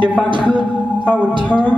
If I could, I would turn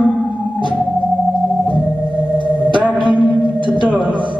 back into dust.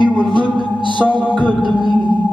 He would look so good to me.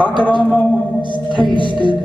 I could almost taste it.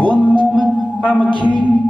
One moment I'm a king,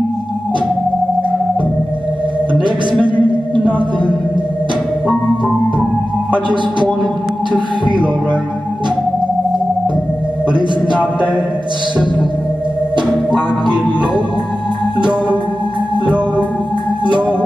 the next minute nothing. I just wanted to feel alright but it's not that simple. I get low, low, low, low,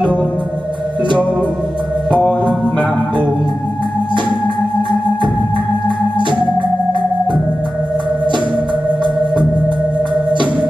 low, low on my own.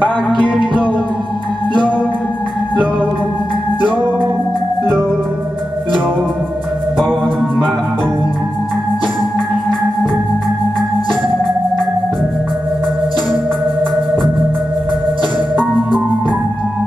I get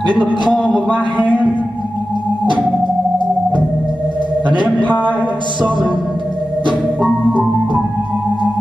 In the palm of my hand, an empire summoned.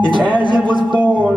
It as it was born,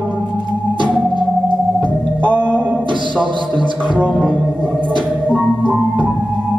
all the substance crumbled.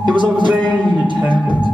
It was a vain attempt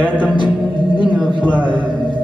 at the meaning of life,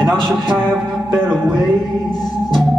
and I should have better ways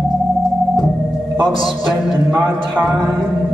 of spending my time.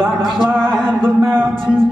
Like climb the mountain,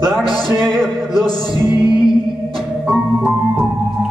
like sail the sea,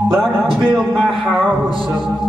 like build my house up,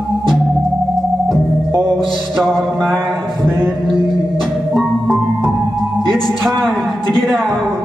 or start my family. It's time to get out.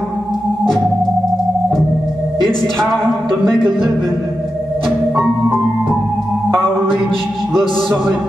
It's time to make a living. I'll reach the summit,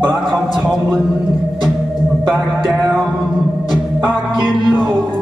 but I come tumbling back down. I get low.